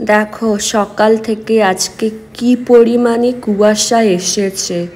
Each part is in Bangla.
দেখো, সকাল থেকে আজকে কি পরিমাণে কুয়াশা এসেছে।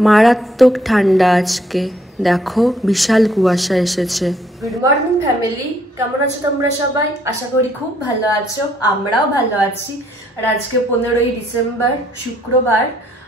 মারাত্মক ঠান্ডা আজকে। দেখো, বিশাল কুয়াশা এসেছে। গুড মর্নিং ফ্যামিলি কেমন আছো তোমরা সবাই? আশা করি খুব ভালো আছো। আমরাও ভালো আছি। আর আজকে পনেরোই ডিসেম্বর, শুক্রবার।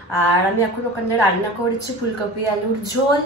আর আমি এখন ওখানে রান্না করেছি ফুলকপি আলুর ঝোল।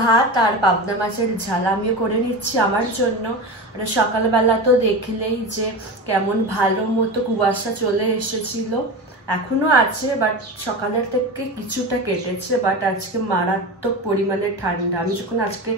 ভাত আর পাবদা মাছের ঝাল আমিও করে নিচ্ছি আমার জন্য। আর সকালবেলা তো দেখলেই যে কেমন ভালো মতো কুয়াশা চলে এসেছিল। এখনও আছে বাট সকালের থেকে কিছুটা কেটেছে বাট আজকে মারাত্মক পরিমাণে ঠান্ডা। আমি যখন আজকে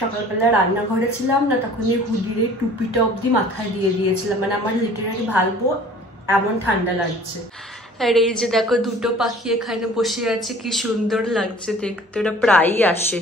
সকালবেলা রান্নাঘরে ছিলাম না তখন এই হুডির এই টুপিটা অবধি মাথায় দিয়ে দিয়েছিলাম। মানে আমার লিটারালি ভালবো এমন ঠান্ডা লাগছে। আর এই যে দেখো দুটো পাখি এখানে বসে আছে, কি সুন্দর লাগছে দেখতে। ওরা প্রায়ই আসে।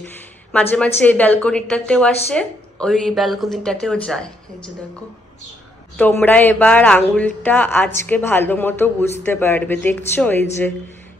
মাঝে মাঝে এই ব্যালকনিটাতেও আসে, ওই ব্যালকনিটাতেও যায়। এই যে দেখো। তোমরা এবার আঙুলটা আজকে ভালো মতো বুঝতে পারবে। দেখছ এই যে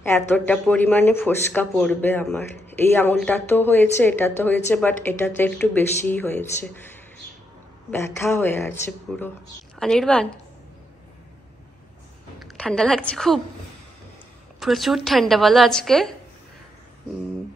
এতটা পরিমাণে ফোসকা পড়বে আমার। এই আঙুলটা তো হয়েছে, এটা তো হয়েছে বাট এটাতে একটু বেশিই হয়েছে। ব্যথা হয়ে আছে পুরো। অনির্বাণ ঠান্ডা লাগছে খুব। প্রচুর ঠান্ডা বলো আজকে? হুম,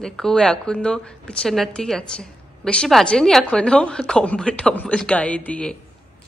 দেখো এখনও বিছানাতেই আছে। বেশি বাজেনি এখনও কম্বল টম্বল গায়ে দিয়ে।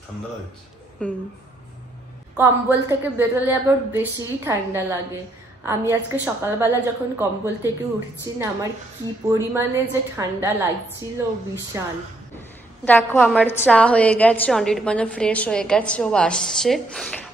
ঠান্ডা লাগছে? হুম। কম্বল থেকে বেরোলে আবার বেশি ঠান্ডা লাগে। আমি আজকে সকালবেলা যখন কম্বল থেকে উঠছি না আমার কি পরিমাণে যে ঠান্ডা লাগছিল বিশাল। দেখো আমার চা হয়ে গেছে অনির্বাণও ফ্রেশ হয়ে গেছে ও আসছে।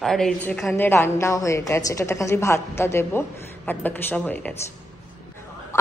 আর এই যেখানে রান্না হয়ে গেছে, এটাতে খালি ভাতটা দেবো বাদ বাকি সব হয়ে গেছে।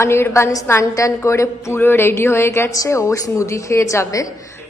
অনির্বাণ স্নান টান করে পুরো রেডি হয়ে গেছে, ও স্মুদি খেয়ে যাবে।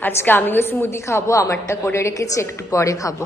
আজকে আমিও স্মুদি খাব, আমারটা করে রেখেছি, একটু পরে খাব।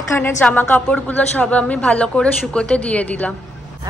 এখানে জামা কাপড়গুলো সব আমি ভালো করে শুকোতে দিয়ে দিলাম।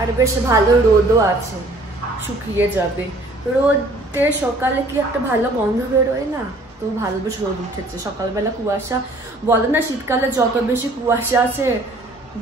আর বেশ ভালো রোদও আছে, শুকিয়ে যাবে। রোদে সকালে কি একটা ভালো গন্ধ বেরোয় না? তো ভালো বেশ রোদ উঠেছে। সকালবেলা কুয়াশা, বলে না শীতকালে যত বেশি কুয়াশা আছে,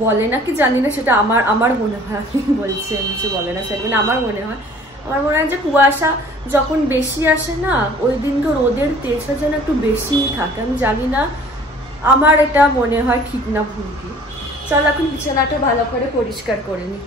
বলে না কি জানি না, সেটা আমার আমার মনে হয়, আমি বলছি বলে না, সেটা মানে আমার মনে হয়। আমার মনে হয় যে কুয়াশা যখন বেশি আসে না, ওই দিন তো রোদের তেজটা যেন একটু বেশিই থাকে। আমি জানি না, আমার এটা মনে হয় ঠিক না ভুল কি। চল এখন বিছানাটা ভালো করে পরিষ্কার করে নি।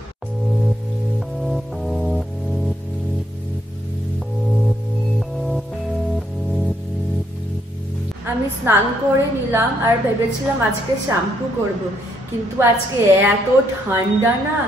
আমি স্নান করে নিলাম আর ভেবেছিলাম আজকে শ্যাম্পু করব, কিন্তু আজকে এত ঠান্ডা না,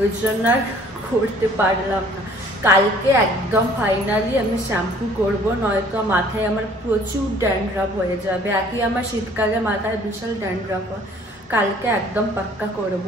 ওই জন্য আর করতে পারলাম না। কালকে একদম ফাইনালি আমি শ্যাম্পু করব, নয়তো মাথায় আমার প্রচুর ড্যান্ড্রাফ হয়ে যাবে। একই আমার শীতকালে মাথায় বিশাল ড্যান্ড্রাফ হয়। কালকে একদম পাক্কা করব।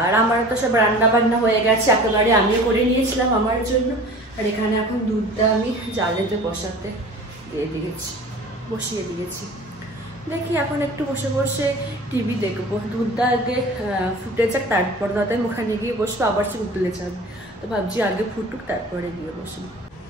আর আমার তো সব রান্না বান্না হয়ে গেছে, একেবারে আমিও করে নিয়েছিলাম আমার জন্য। আর এখানে এখন দুধটা আমি জালেতে বসাতে দিয়ে দিয়েছি। বসিয়ে দিয়েছি। দেখি এখন একটু বসে বসে টিভি দেখব। দুধটা আগে ফুটে যাক তারপর দাদা ওখানে গিয়ে বসবো আবার সে উতলে যাবে। তো ভাবছি আগে ফুটুক তারপরে গিয়ে বসবো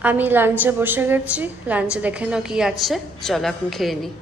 আমি লাঞ্চে বসে গেছি। লাঞ্চে দেখে নাও কি আছে। চলো এখন খেয়ে নিই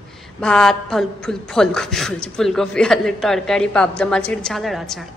ভাত ফল ফুল ফুলকপি ফুলছে ফুলকপি আলুর তরকারি পাবদা মাছের ঝাল আর আচার।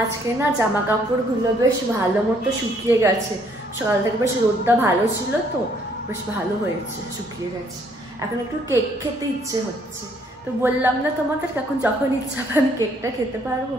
আজকে না জামা কাপড়গুলো বেশ ভালো মতো শুকিয়ে গেছে। সকাল থেকে বেশ রোদটা ভালো ছিল তো বেশ ভালো হয়েছে শুকিয়ে গেছে। এখন একটু কেক খেতে ইচ্ছে হচ্ছে। তো বললাম, না তোমাদের, এখন যখন ইচ্ছা হবে আমি কেকটা খেতে পারব।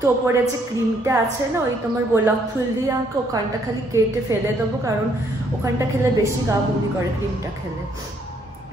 তো ওপরে যে ক্রিমটা আছে না, ওই তোমার গোলাপ ফুল দিয়ে আমাকে ওখানটা খালি কেটে ফেলে দেবো, কারণ ওখানটা খেলে বেশি গা বমি করে ক্রিমটা খেলে।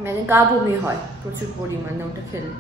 মানে গা বমি হয় প্রচুর পরিমাণে ওটা খেলে।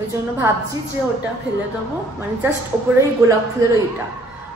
ওই জন্য ভাবছি যে ওটা ফেলে দেবো। মানে জাস্ট ওপরেই গোলাপ ফুলের ওইটা।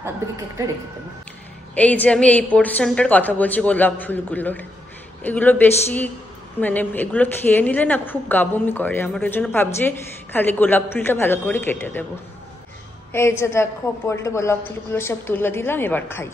আর বাকি কেকটা রেখে দেবো। এই যে আমি এই পোর্শনটার কথা বলছি গোলাপ ফুলগুলোর। এগুলো বেশি মানে এগুলো খেয়ে নিলে না খুব গাবমি করে। আমার ওই জন্য ভাবছি খালি গোলাপ ফুলটা ভালো করে কেটে দেবো। এই যে দেখো পড়লে গোলাপ ফুলগুলো সব তুলে দিলাম এবার খাই।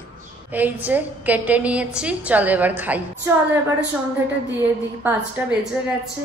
এই যে কেটে নিয়েছি চল এবার খাই। চল এবারে সন্ধ্যাটা দিয়ে দিই পাঁচটা বেজে গেছে।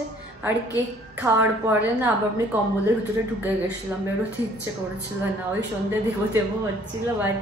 আর কেক খাওয়ার পরে না আবার আপনি কম্বলের ভিতরে ঢুকে গেছিলাম বেরোতে ইচ্ছে করেছিল না। ওই সন্ধ্যে দেবো দেবো হচ্ছিল ভাই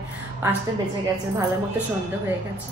পাঁচটা বেজে গেছে ভালো মতো সন্ধ্যা হয়ে গেছে।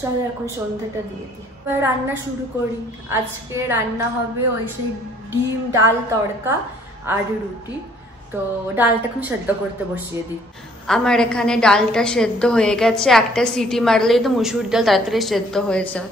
চলো এখন সন্ধ্যাটা দিয়ে দিই। এবার রান্না শুরু করি। আজকে রান্না হবে ওই সেই ডিম, ডাল, তড়কা আর রুটি। তো ডালটা এখন সেদ্ধ করতে বসিয়ে দিই। আমার এখানে ডালটা সেদ্ধ হয়ে গেছে। একটা সিটি মারলেই তো মুসুর ডাল তাড়াতাড়ি সেদ্ধ হয়ে যায়।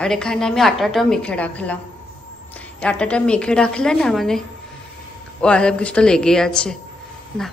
আর এখানে আমি আটাটাও মেখে রাখলাম। আটাটা মেখে রাখলে না মানে ও আর কিছুটা লেগে আছে। না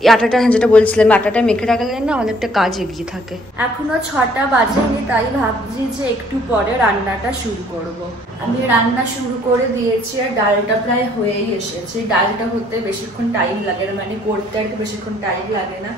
এই আটাটা হ্যাঁ, যেটা বলছিলাম আটাটা মেখে রাখলে না অনেকটা কাজ এগিয়ে থাকে। এখনও ছটা বাজে বাজেনি তাই ভাবছি যে একটু পরে রান্নাটা শুরু করব। আমি রান্না শুরু করে দিয়েছি আর ডালটা প্রায় হয়েই এসেছে। ডালটা হতে বেশিক্ষণ টাইম লাগে না মানে করতে আর কি বেশিক্ষণ টাইম লাগে না।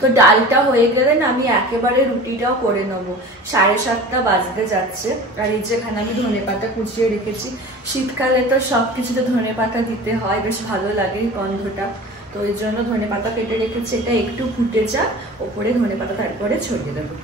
তো ডালটা হয়ে গেলে না আমি একেবারে রুটিটাও করে নেব। সাড়ে সাতটা বাজতে যাচ্ছে আর এই যেখানে আমি ধনে পাতা কুচিয়ে রেখেছি শীতকালে তো সব কিছুতে ধনে পাতা দিতে হয় বেশ ভালো লাগে গন্ধটা। তো ওই জন্য ধনে পাতা কেটে রেখেছি, এটা একটু ফুটে যা ওপরে ধনে পাতা তারপরে ছড়িয়ে দেবো।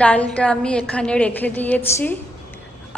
ডালটা আমি এখানে রেখে দিয়েছি,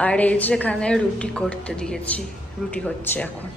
আর এই যেখানে রুটি করতে দিয়েছি, রুটি হচ্ছে এখন।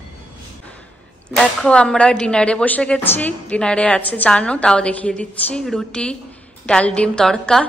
দেখো, আমরা ডিনারে বসে গেছি, ডিনারে আছে জানো, তাও দেখিয়ে দিচ্ছি, রুটি, ডাল ডিম তড়কা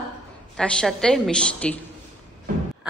তার সাথে মিষ্টি।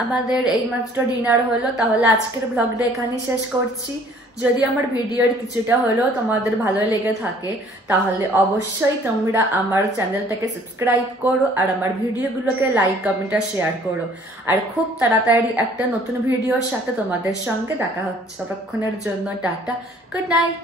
আমাদের এইমাত্র ডিনার হলো, তাহলে আজকের ব্লগটা এখানে শেষ করছি। যদি আমার ভিডিওর কিছুটা হলেও তোমাদের ভালো লেগে থাকে, তাহলে অবশ্যই তোমরা আমার চ্যানেলটাকে সাবস্ক্রাইব করো আর আমার ভিডিওগুলোকে লাইক কমেন্ট আর শেয়ার করো। আর খুব তাড়াতাড়ি একটা নতুন ভিডিওর সাথে তোমাদের সঙ্গে দেখা হচ্ছে। ততক্ষণের জন্য টাটা গুড নাইট